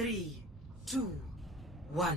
Three, two, one,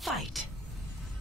fight.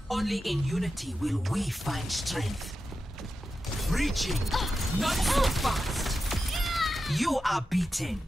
Only in unity will we find strength. Reaching, not so fast. You are beaten.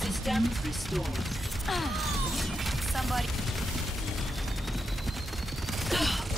Systems restored. Somebody.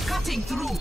Cutting through.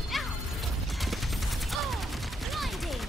Blinding.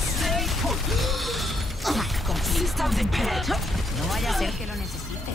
Stay put. Systems impaired. No vaya a ser que lo necesite.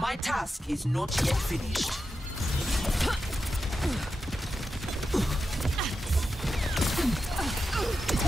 My task is not yet finished.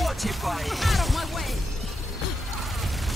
Fortify. Out of my way.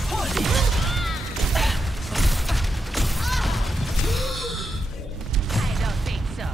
Hold. I don't think so.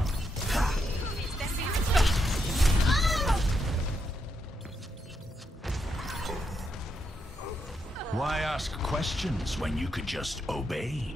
Why ask questions when you could just obey?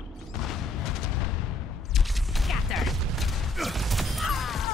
Scatter.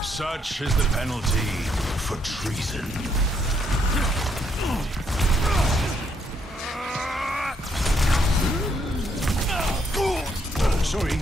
Such is the penalty for treason. Sorry.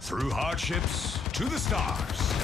Through hardships to the stars.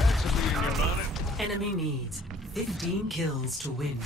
Enemy needs 15 kills to win.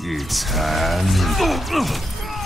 It's hand.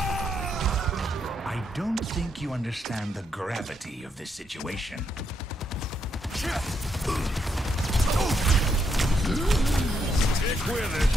I don't think you understand the gravity of this situation. Stick with it.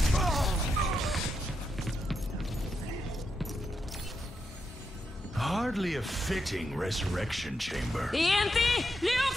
Hardly a fitting resurrection chamber. TNT Luke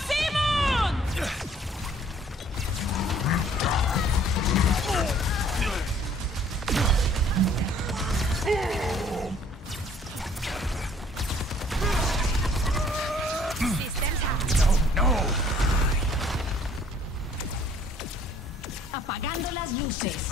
Apagando las luces.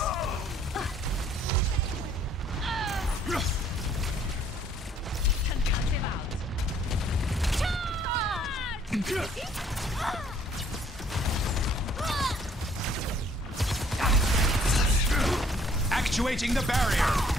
Actuating the barrier!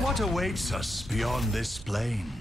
What awaits us beyond this plane?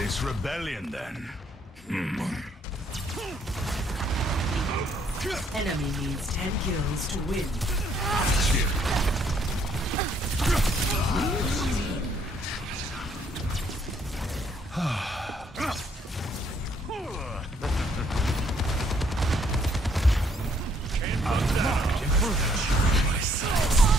It's rebellion then. Hmm. Enemy needs 10 kills to win.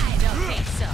I don't think so.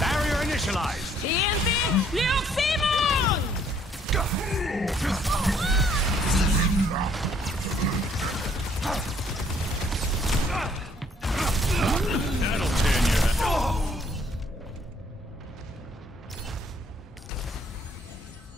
Barrier initialized! TNT Luke Simon! That'll turn your head.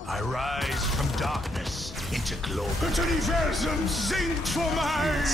I rise from darkness into glory. Universum zingt voor mij!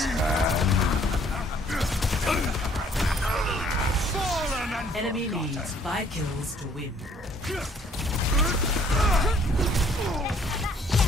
Fallen and Enemy needs 5 kills to win.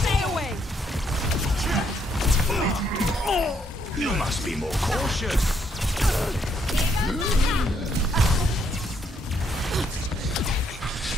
Stay away! You must be more cautious.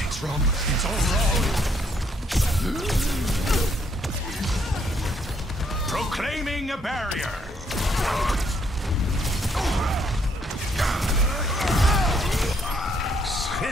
It's wrong. It's all wrong. Proclaiming a barrier.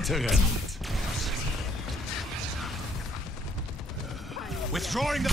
Schitterend. Withdrawing the...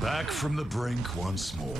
Back from the brink once more.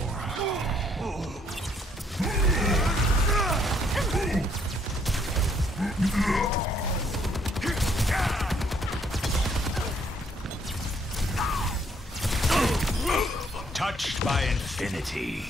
Infinity.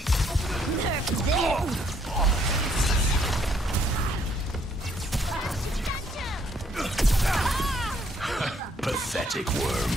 Pathetic worm.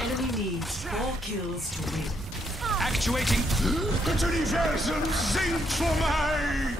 Enemy needs four kills to win. Actuating. Das Universum sinkt vor mir!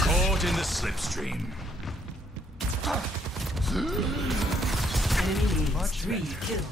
Caught in the slipstream. Enemy needs three kills.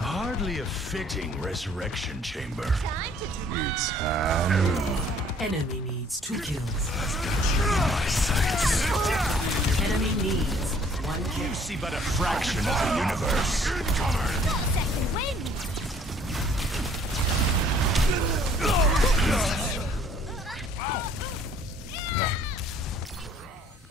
Hardly a fitting resurrection chamber. Time It's time. Enemy needs two kills. My sights. Enemy needs one kill. You see but a fraction of the universe.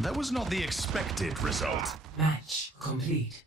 That was not the expected result. Match complete.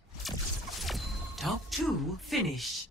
Top two finish.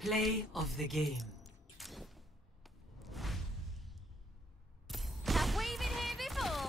Play of the game. Have we been here before?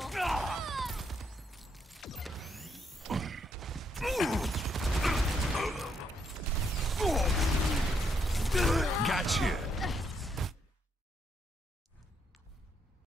Gotcha.